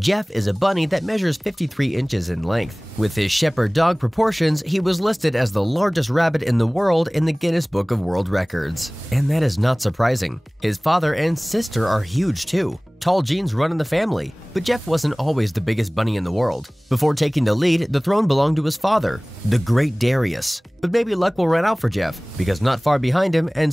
Jeff is a bunny that measures 53 inches in length. With his shepherd dog proportions, he was listed as the largest rabbit in the world in the Guinness Book of World Records. And that is not surprising. His father and sister are huge too. Tall genes run in the family, but Jeff wasn't always the biggest bunny in the world. Before taking the lead, the throne belonged to his father, the great Darius. But maybe luck will run out for Jeff, because not far behind him and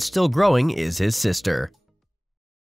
still growing is his sister.